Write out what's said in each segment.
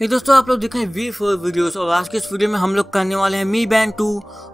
ये दोस्तों, आप लोग देख वी फोर वीडियोस और आज के इस वीडियो में हम लोग करने वाले हैं मी बैंड टू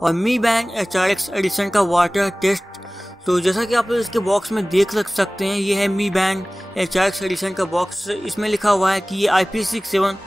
और Mi band H R X edition का वाटर टेस्ट तो जैसा कि आप लोग इसके बॉक्स में देख लग सकते हैं, ये है Mi band H R X edition का बॉक्स इसमें लिखा हुआ है कि ये I P six seven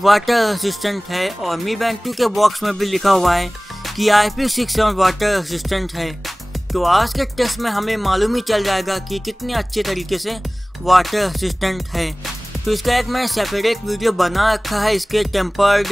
water resistant है, और मी बैंड टू के बॉक्स में भी लिखा हुआ है कि I P six seven water resistant है। तो आज के टेस्ट में हमें मालूम ही चल जाएगा कि कितने अच्छे तरीके से वाटर असिस्टेंट है। तो इसका एक मैंने सेपरेट वीडियो बना रखा है, इसके टेम्पर्ड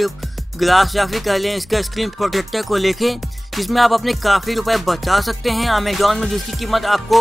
ग्लास या फिर कह लें इसके स्क्रीन प्रोटेक्टर को लेके, जिसमें आप अपने काफ़ी रुपए बचा सकते हैं। अमेजोन में जिसकी कीमत आपको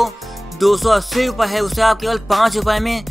दो सौ अस्सी रुपये है, उसे आप केवल पाँच रुपये में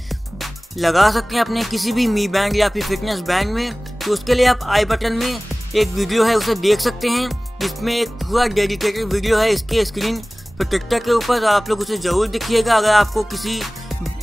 लगा सकते हैं अपने किसी भी मी बैंड या फिर फिटनेस बैंड में। तो उसके लिए आप आई बटन में एक वीडियो है, उसे देख सकते हैं, जिसमें एक पूरा डेडिकेटेड वीडियो है, इसके स्क्रीन प्रोटेक्टर के ऊपर। आप लोग उसे ज़रूर देखिएगा, अगर आपको किसी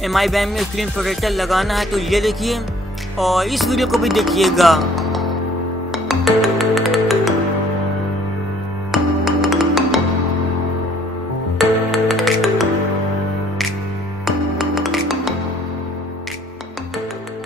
एम आई बैंड में स्क्रीन प्रोटेक्टर लगाना है तो ये देखिए, और इस वीडियो को भी देखिएगा।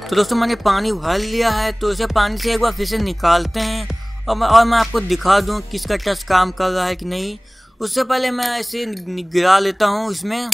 तो दोस्तों, मैंने पानी भर लिया है तो इसे पानी से एक बार फिर से निकालते हैं, और मैं और मैं आपको दिखा दूँ किसका टच काम कर रहा है कि नहीं। उससे पहले मैं इसे गिरा लेता हूँ इसमें।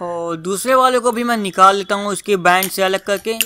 और दूसरे वाले को भी मैं निकाल लेता हूँ उसके बैंड से अलग करके।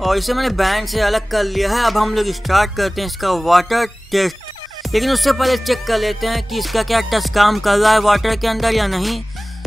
और इसे मैंने बैंड से अलग कर लिया है। अब हम लोग स्टार्ट करते हैं इसका वाटर टेस्ट लेकिन उससे पहले चेक कर लेते हैं कि इसका क्या टच काम कर रहा है वाटर के अंदर या नहीं।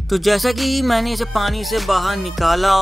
तो जैसा कि मैंने इसे पानी से बाहर निकाला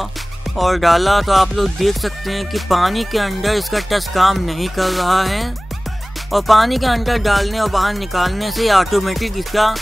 और डाला तो आप लोग देख सकते हैं कि पानी के अंदर इसका टच काम नहीं कर रहा है। और पानी के अंदर डालने और बाहर निकालने से ऑटोमेटिक इसका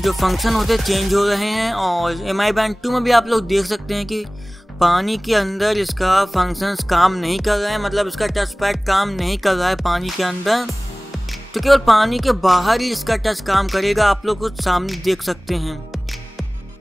जो फ़ंक्शन होते चेंज हो रहे हैं। और एम आई बैंड टू में भी आप लोग देख सकते हैं कि पानी के अंदर इसका फ़ंक्शंस काम नहीं कर रहे हैं। मतलब इसका टच पैड काम नहीं कर रहा है पानी के अंदर। तो केवल पानी के बाहर ही इसका टच काम करेगा। आप लोग कुछ सामने देख सकते हैं।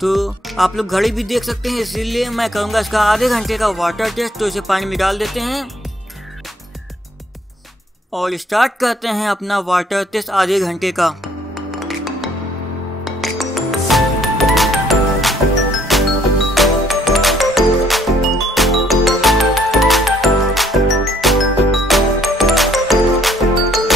तो आप लोग घड़ी भी देख सकते हैं, इसीलिए मैं कहूँगा इसका आधे घंटे का वाटर टेस्ट तो इसे पानी में डाल देते हैं। और स्टार्ट करते हैं अपना वाटर टेस्ट आधे घंटे का।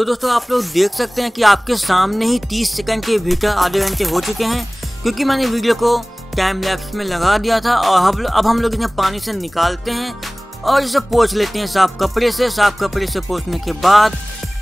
तो दोस्तों, आप लोग देख सकते हैं कि आपके सामने ही 30 सेकंड के भीतर आधे घंटे हो चुके हैं, क्योंकि मैंने वीडियो को टाइम लैप्स में लगा दिया था और अब अब हम लोग इन्हें पानी से निकालते हैं और इसे पोछ लेते हैं साफ़ कपड़े से। साफ़ कपड़े से पोछने के बाद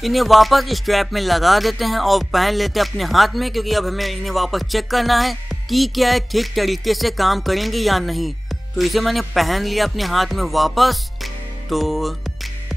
इन्हें वापस स्ट्रैप में लगा देते हैं और पहन लेते हैं अपने हाथ में, क्योंकि अब हमें इन्हें वापस चेक करना है कि क्या है ठीक तरीके से काम करेंगे या नहीं। तो इसे मैंने पहन लिया अपने हाथ में वापस। तो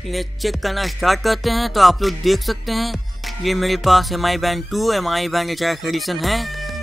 इन्हें चेक करना स्टार्ट करते हैं तो आप लोग देख सकते हैं, ये मेरे पास M I band two M I band H edition है,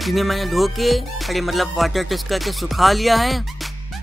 जिन्हें मैंने धो के, अरे मतलब वाटर टेस्ट करके सुखा लिया है।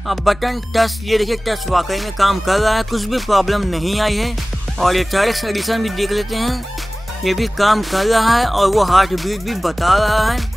अब बटन टच ये देखिए टच वाकई में काम कर रहा है, कुछ भी प्रॉब्लम नहीं आई है, और एच आर एडिशन भी देख लेते हैं, ये भी काम कर रहा है, और वो हार्ट बीट भी बता रहा है।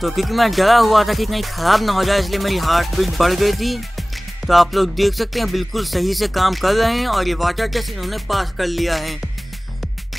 तो क्योंकि मैं डरा हुआ था कि कहीं ख़राब ना हो जाए, इसलिए मेरी हार्ट बीट बढ़ गई थी। तो आप लोग देख सकते हैं, बिल्कुल सही से काम कर रहे हैं और ये वाटर टेस्ट इन्होंने पास कर लिया है।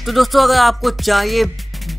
तो दोस्तों, अगर आपको चाहिए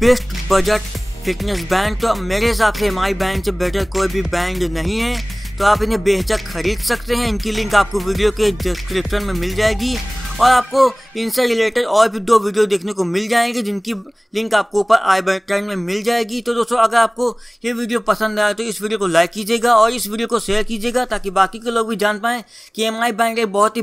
बेस्ट बजट फिटनेस बैंड तो मेरे हिसाब से माई बैंड से बेटर कोई भी बैंड नहीं है। तो आप इन्हें बेहतर खरीद सकते हैं। इनकी लिंक आपको वीडियो के डिस्क्रिप्शन में मिल जाएगी। और आपको इनसे रिलेटेड और भी दो वीडियो देखने को मिल जाएँगे, जिनकी लिंक आपको ऊपर आई बटन में मिल जाएगी। तो दोस्तों, अगर आपको ये वीडियो पसंद आया तो इस वीडियो को लाइक कीजिएगा और इस वीडियो को शेयर कीजिएगा, ताकि बाकी के लोग भी जान पाएँ कि एम आई बैंड एक बहुत ही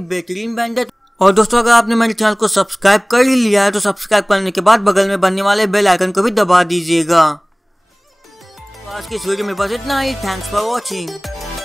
बेहतरीन बैंक है। और दोस्तों, अगर आपने मेरे चैनल को सब्सक्राइब कर ही लिया है तो सब्सक्राइब करने के बाद बगल में बनने वाले बेल आइकन को भी दबा दीजिएगा। तो आज की इस वीडियो में बस इतना ही। थैंक्स फॉर वॉचिंग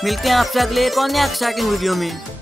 मिलते हैं आपसे अगले एक और नया एक्साइटिंग वीडियो में।